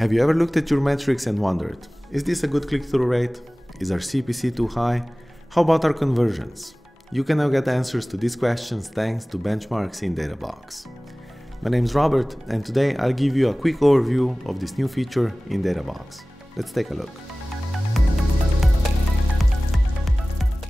Have you ever looked at your metrics and wondered, is this a good click-through rate? Is our CPC too high? How about our conversions? You can now get answers to these questions thanks to benchmarks in Databox. My name is Robert and today I'll give you a quick overview of this new feature in Databox. Let's take a look.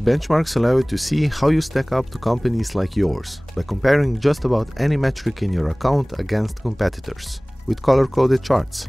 Benchmarks allow you to see how you stack up to companies like yours by comparing just about any metric in your account against competitors with color-coded charts.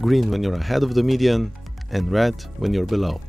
Green when you're ahead of the median and red when you're below.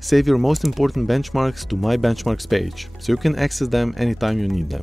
Save your most important benchmarks to My Benchmarks page so you can access them anytime you need them.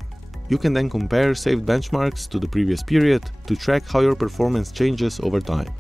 You can then compare saved benchmarks to the previous period to track how your performance changes over time.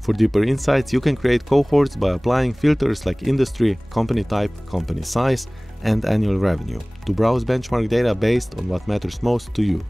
For deeper insights, you can create cohorts by applying filters like industry, company type, company size, and annual revenue to browse benchmark data based on what matters most to you.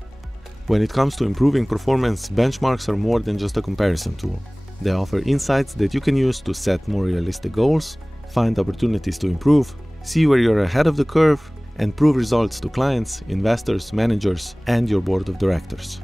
When it comes to improving performance, benchmarks are more than just a comparison tool. They offer insights that you can use to set more realistic goals, find opportunities to improve, see where you're ahead of the curve, and prove results to clients, investors, managers, and your board of directors.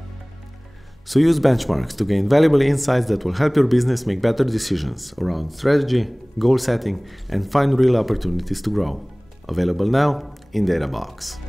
So use benchmarks to gain valuable insights that will help your business make better decisions around strategy, goal setting, and find real opportunities to grow. Available now in Databox.